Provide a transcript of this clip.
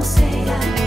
não sei.